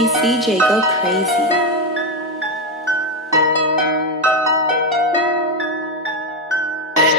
Hey CJ, go crazy.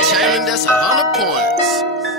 Chamberlain, that's a hundred points.